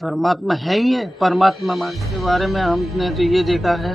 परमात्मा है ही है। परमात्मा के बारे में हमने तो ये देखा है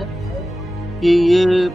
कि ये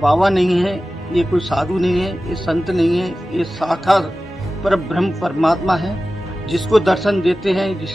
बाबा नहीं है, ये कोई साधु नहीं है, ये संत नहीं है, ये साकार पर ब्रह्म परमात्मा है। जिसको दर्शन देते हैं, जिस,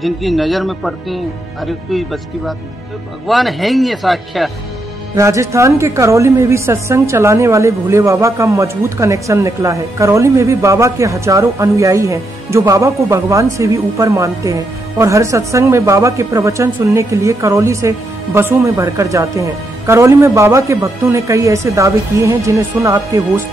जिनकी नज़र में पड़ते हैं, हर कोई बस की बात नहीं। तो भगवान है ही ये साक्षात। राजस्थान के करौली में भी सत्संग चलाने वाले भोले बाबा का मज़बूत कनेक्शन निकला है। करौली में भी बाबा के हज़ारों अनुयायी हैं। जो बाबा को भगवान से भी ऊपर मानते हैं और हर सत्संग में बाबा के प्रवचन सुनने के लिए करौली से बसों में भरकर जाते हैं। करौली में बाबा के भक्तों ने कई ऐसे दावे किए हैं जिन्हें सुन आपके होश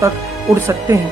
तक उड़ सकते हैं।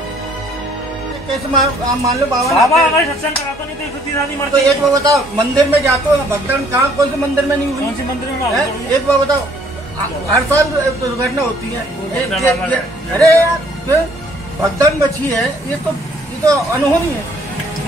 मान लो बाबा बाबा अगर सत्संग कराता नहीं तो एक तो एक बार बताओ मंदिर में जाते हो ना कहाँ कौन से मंदिर में नहीं कौन हुई मंदिर में है? एक बार बताओ हर साल दुर्घटना होती है। अरे यार मची है ये तो ये तो अनहोनी है।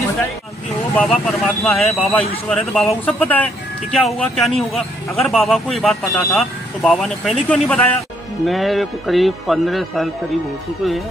मानती हो बाबा परमात्मा है, बाबा ईश्वर है तो बाबा को सब पता है कि क्या होगा, क्या नहीं होगा। अगर बाबा को ये बात पता था तो बाबा ने पहले क्यों नहीं बताया? मेरे को करीब पंद्रह साल करीब हो चुके हैं,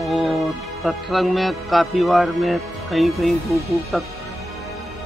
और सत्संग में काफ़ी बार मैं कहीं कहीं दूर दूर तक,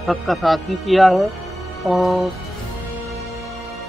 सबका साथ भी किया है, और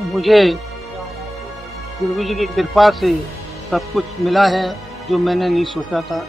मुझे गुरु जी की कृपा से सब कुछ मिला है, जो मैंने नहीं सोचा था।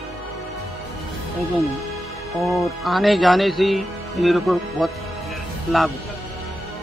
है कि नहीं? और आने जाने से मेरे को बहुत लाभ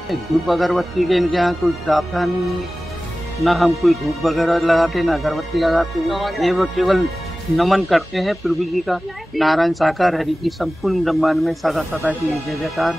है धूप अगरबत्ती के इनके यहाँ कोई दाता नहीं ना हम कोई धूप वगैरह लगाते, ना अगरबत्ती लगाते ये वो केवल नमन करते हैं प्रभु जी का। नारायण साकार हरि की संपूर्ण ब्रह्मांड में सदा सदा की जय जयकार।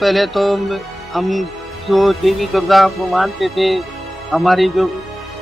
पहले तो हम जो देवी दुर्गा को मानते थे, हमारी जो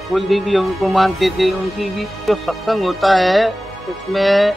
कुल देवी उनको मानते थे, उनकी भी जो सत्संग होता है, उसमें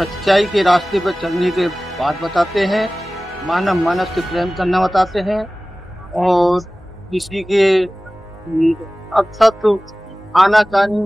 सच्चाई के रास्ते पर चलने के बात बताते हैं, मानव मानव से प्रेम करना बताते हैं, और किसी के अक्सर आना कानी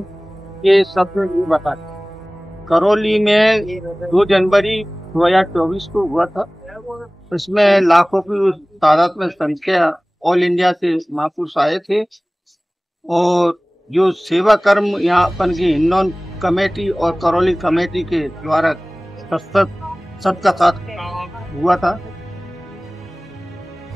ये सब नहीं बताते। करौली में दो जनवरी 2024 को हुआ था। उसमें लाखों की तादाद में संख्या ऑल इंडिया से महापुरुष आए थे, और जो सेवा कर्म यहाँ अपन की हिंडौन कमेटी और करौली कमेटी के द्वारा सत सबका साथ हुआ था।